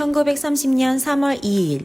1930년 3월 2일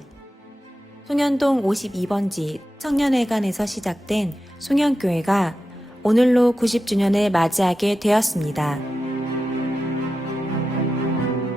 송현동 52번지 청년회관에서 시작된 송현교회가 오늘로 90주년을 맞이하게 되었습니다.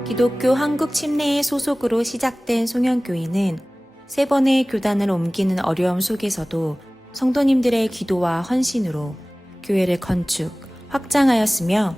기독교 한국 침례의 소속으로 시작된 송현교회는 세 번의 교단을 옮기는 어려움 속에서도 성도님들의 기도와 헌신으로 교회를 건축, 확장하였으며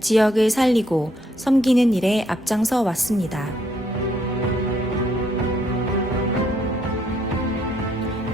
지역을 살리고 섬기는 일에 앞장서 왔습니다.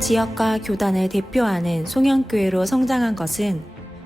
지역과 교단을 대표하는 송영교회로 성장한 것은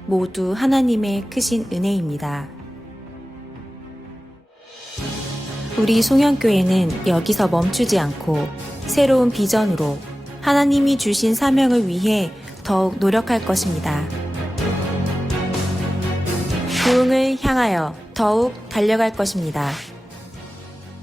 모두 하나님의 크신 은혜입니다. 우리 송영교회는 여기서 멈추지 않고 새로운 비전으로 하나님이 주신 사명을 위해 더욱 노력할 것입니다. 부흥을 향하여 더욱 달려갈 것입니다.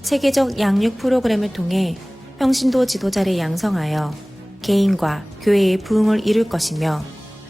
체계적 양육 프로그램을 통해 평신도 지도자를 양성하여 개인과 교회의 부흥을 이룰 것이며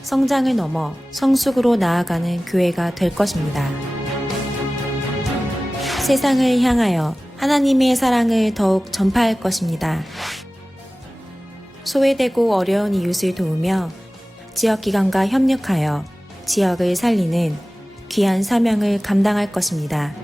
성장을 넘어 성숙으로 나아가는 교회가 될 것입니다. 세상을 향하여 하나님의 사랑을 더욱 전파할 것입니다. 소외되고 어려운 이웃을 도우며 지역기관과 협력하여 지역을 살리는 귀한 사명을 감당할 것입니다.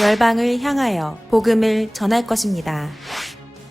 열방을 향하여 복음을 전할 것입니다.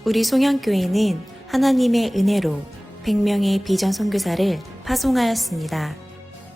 우리 송영교회는 하나님의 은혜로 100명의 비전 선교사를 파송하였습니다.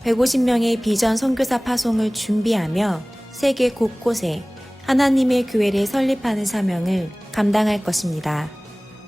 150명의 비전 선교사 파송을 준비하며 세계 곳곳에 하나님의 교회를 설립하는 사명을 감당할 것입니다.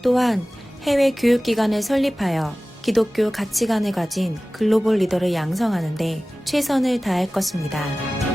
또한 해외 교육기관을 설립하여 기독교 가치관을 가진 글로벌 리더를 양성하는데 최선을 다할 것입니다.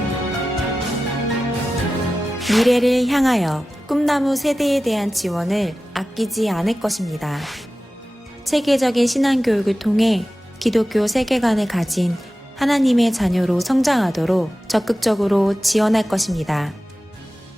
미래를 향하여 꿈나무 세대에 대한 지원을 아끼지 않을 것입니다. 체계적인 신앙교육을 통해 기독교 세계관을 가진 하나님의 자녀로 성장하도록 적극적으로 지원할 것입니다.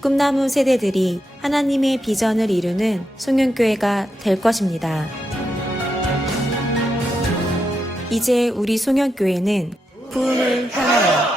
꿈나무 세대들이 하나님의 비전을 이루는 송영교회가 될 것입니다. 이제 우리 송영교회는 부흥을 향하여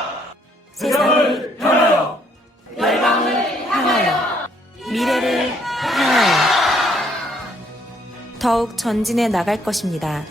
더욱 전진해 나갈 것입니다.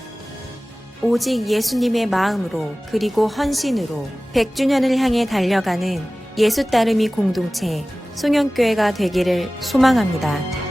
오직 예수님의 마음으로 그리고 헌신으로 100주년을 향해 달려가는 예수 따름이 공동체 송영교회가 되기를 소망합니다.